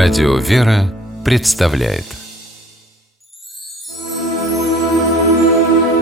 Радио «Вера» представляет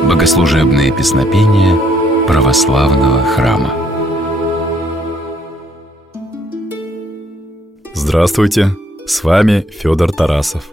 Богослужебные песнопения православного храма Здравствуйте! С вами Федор Тарасов.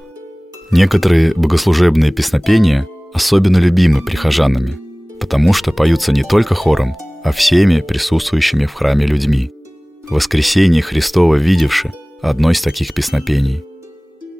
Некоторые богослужебные песнопения особенно любимы прихожанами, потому что поются не только хором, а всеми присутствующими в храме людьми. «Воскресение Христово видевши» – одно из таких песнопений.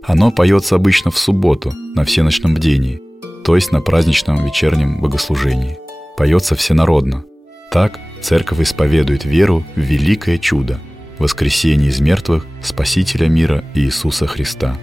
Оно поется обычно в субботу на всеночном бдении, то есть на праздничном вечернем богослужении. Поется всенародно. Так церковь исповедует веру в великое чудо – воскресение из мертвых Спасителя мира Иисуса Христа.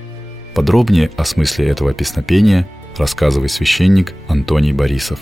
Подробнее о смысле этого песнопения рассказывает священник Антоний Борисов.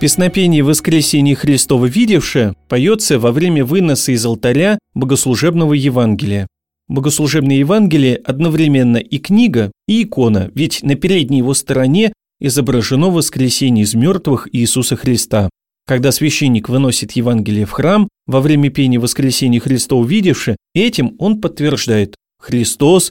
Песнопение «Воскресение Христово видевшее» поется во время выноса из алтаря богослужебного Евангелия. Богослужебное Евангелие одновременно и книга, и икона, ведь на передней его стороне изображено воскресение из мертвых Иисуса Христа. Когда священник выносит Евангелие в храм, во время пения воскресения Христа увидевши, этим он подтверждает «Христос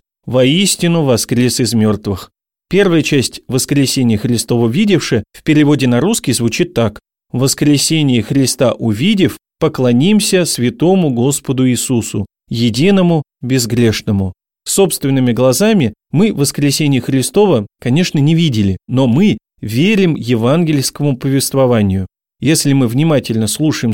воистину воскрес из мертвых». Первая часть «Воскресение Христова видевши» в переводе на русский звучит так «Воскресение Христа увидев, поклонимся святому Господу Иисусу, единому, безгрешному». Собственными глазами мы воскресение Христова, конечно, не видели, но мы верим евангельскому повествованию. Если мы внимательно слушаем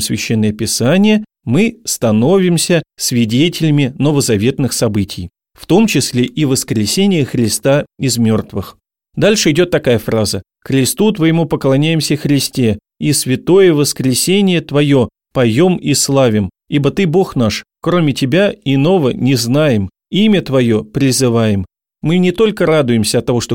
Священное Писание, мы становимся свидетелями новозаветных событий в том числе и воскресение Христа из мертвых. Дальше идет такая фраза «Кресту Твоему поклоняемся Христе, и святое воскресение Твое поем и славим, ибо Ты Бог наш, кроме Тебя иного не знаем, имя Твое призываем». Мы не только радуемся от того, что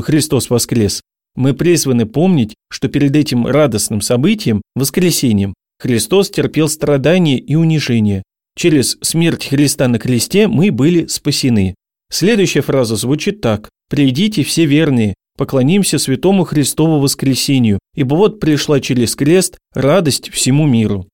Христос воскрес, мы призваны помнить, что перед этим радостным событием, воскресением, Христос терпел страдания и унижение. Через смерть Христа на кресте мы были спасены. Следующая фраза звучит так. «Придите все верные, поклонимся святому Христову воскресению, ибо вот пришла через крест радость всему миру».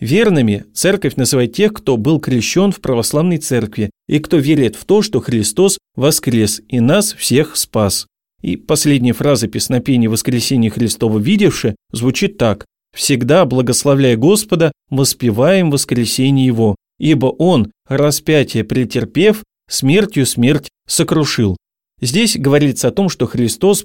Верными церковь называет тех, кто был крещен в православной церкви и кто верит в то, что Христос воскрес и нас всех спас. И последняя фраза песнопения «Воскресения Христова видевши» звучит так «Всегда, благословляя Господа, воспеваем воскресение Его, ибо Он, распятие претерпев, смертью смерть сокрушил. Здесь говорится о том, что Христос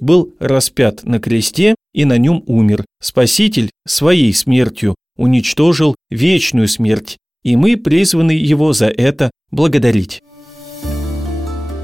был распят на кресте и на нем умер. Спаситель своей смертью уничтожил вечную смерть, и мы призваны его за это благодарить.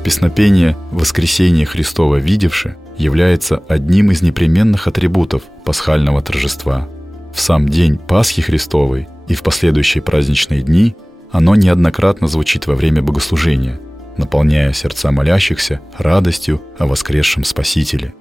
Песнопение «Воскресение Христова видевши» является одним из непременных атрибутов пасхального торжества. В сам день Пасхи Христовой и в последующие праздничные дни оно неоднократно звучит во время богослужения – наполняя сердца молящихся радостью о воскресшем Спасителе.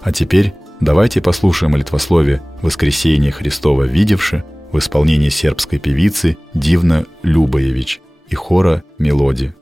А теперь давайте послушаем молитвословие «Воскресение Христова видевши» в исполнении сербской певицы Дивна Любоевич и хора «Мелоди».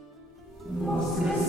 Христе,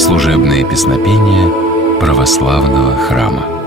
Богослужебные песнопения православного храма.